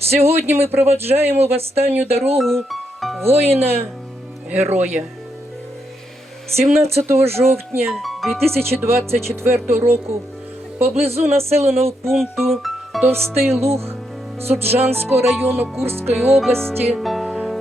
Сьогодні ми проваджаємо в останню дорогу воїна героя. 17 жовтня 2024 року поблизу населеного пункту Товстий Луг Суджанського району Курської області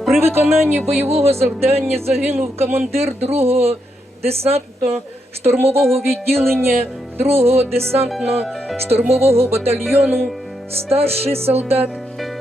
при виконанні бойового завдання загинув командир 2-го десантно-штурмового відділення 2-го десантно-штурмового батальйону старший солдат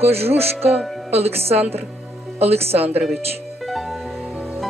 Кожушко Олександр Олександрович.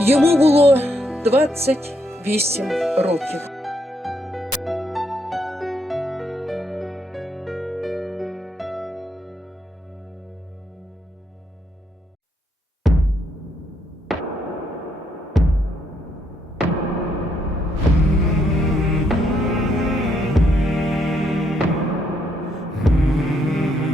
Йому було 28 років.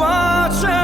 дорого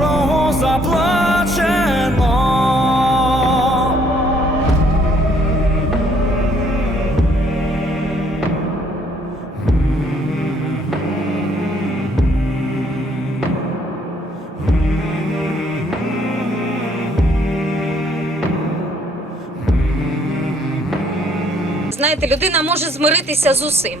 Знаєте, людина може змиритися з усім.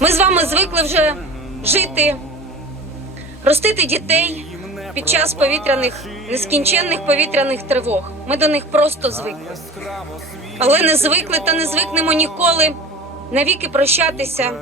Ми з вами звикли вже жити, ростити дітей під час повітряних, нескінченних повітряних тривог. Ми до них просто звикли. Але не звикли та не звикнемо ніколи навіки прощатися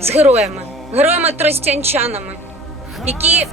з героями, героями тростянчанами, які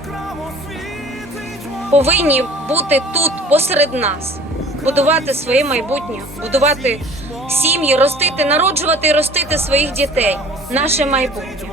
повинні бути тут посеред нас, будувати своє майбутнє, будувати сім'ї, ростити, народжувати і ростити своїх дітей, наше майбутнє.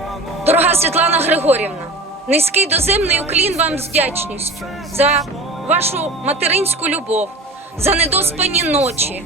Дорога Світлана Григорівна, низький доземний уклін вам з вдячністю за вашу материнську любов, за недоспані ночі,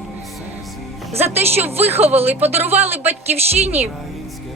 за те, що виховали і подарували батьківщині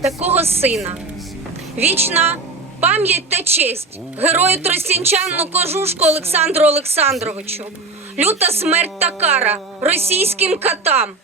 такого сина. Вічна пам'ять та честь герою Тростянчану Кожушку Олександру Олександровичу. Люта смерть та кара російським катам.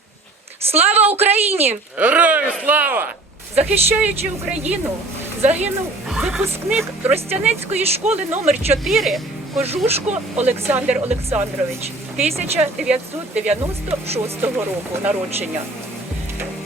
Слава Україні! Героям слава! Захищаючи Україну, загинув випускник Тростянецької школи номер 4 Кожушко Олександр Олександрович 1996 року народження.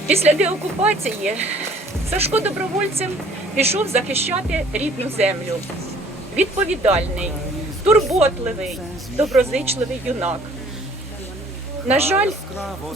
Після деокупації Сашко добровольцем пішов захищати рідну землю. Відповідальний, турботливий, доброзичливий юнак. На жаль,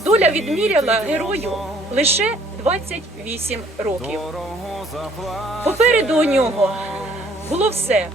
доля відміряла герою лише 28 років. Попереду у нього було все: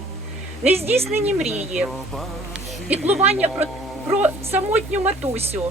нездійснені мрії, піклування про, про самотню матусю.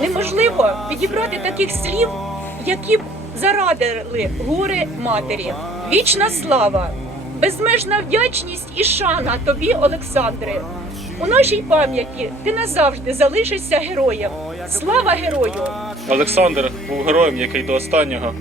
Неможливо підібрати таких слів, які б зарадили горе матері. Вічна слава, безмежна вдячність і шана тобі, Олександре, У нашій пам'яті ти назавжди залишишся героєм. Слава герою! Олександр був героєм, який до останнього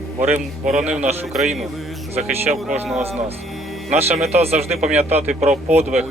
боронив нашу країну, захищав кожного з нас. Наша мета завжди пам'ятати про подвиг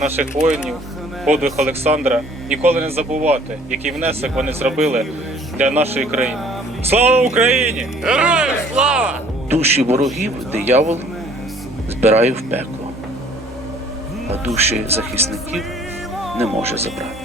наших воїнів, подвиг Олександра, ніколи не забувати, який внесок вони зробили для нашої країни. Слава Україні! Героям слава! Душі ворогів диявол збирає в пекло, а душі захисників не може забрати.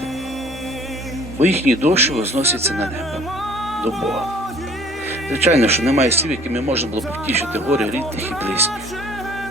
Бо їхні душі возносяться на небо до Бога. Звичайно, що немає слів, якими можна було б втішити горе рідних і близьких.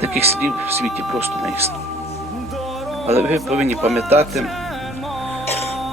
Таких слів в світі просто не існує. Але ви повинні пам'ятати,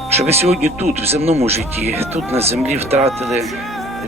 що ви сьогодні тут, в земному житті, тут на землі втратили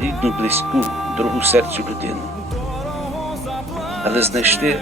рідну, близьку, дорогу серцю людину але знайшли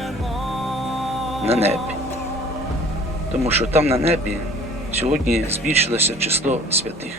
на небі. Тому що там на небі сьогодні збільшилося число святих.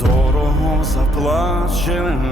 дорого заплачено,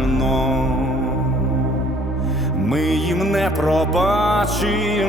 ми їм не пробачимо,